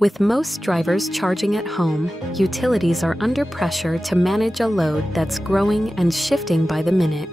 With most drivers charging at home, utilities are under pressure to manage a load that's growing and shifting by the minute.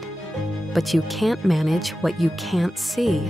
But you can't manage what you can't see.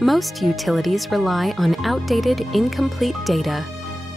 Most utilities rely on outdated, incomplete data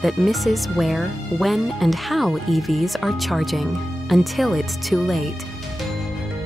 that misses where, when, and how EVs are charging until it's too late.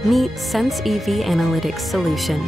Meet Sense EV Analytics Solution,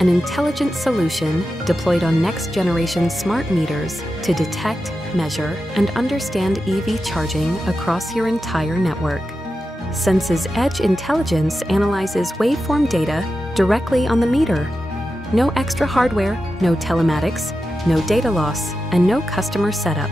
an intelligent solution deployed on next generation smart meters to detect, measure, and understand EV charging across your entire network. Sense's Edge Intelligence analyzes waveform data directly on the meter. No extra hardware, no telematics, no data loss, and no customer setup.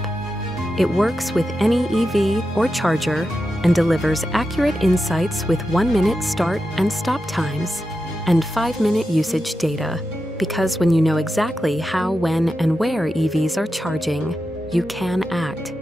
It works with any EV or charger and delivers accurate insights with one minute start and stop times and five minute usage data. Because when you know exactly how, when, and where EVs are charging, you can act.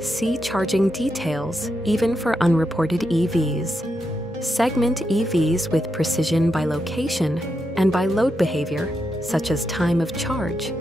See charging details, even for unreported EVs. Segment EVs with precision by location and by load behavior, such as time of charge.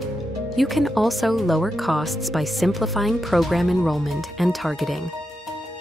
You can also lower costs by simplifying program enrollment and targeting.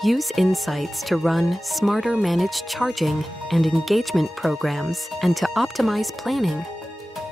Use insights to run smarter managed charging and engagement programs and to optimize planning.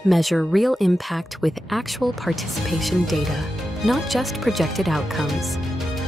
Measure real impact with actual participation data, not just projected outcomes.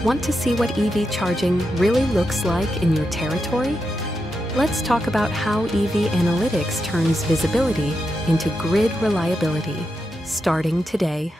Want to see what EV charging really looks like in your territory? Let's talk about how EV analytics turns visibility into grid reliability, starting today.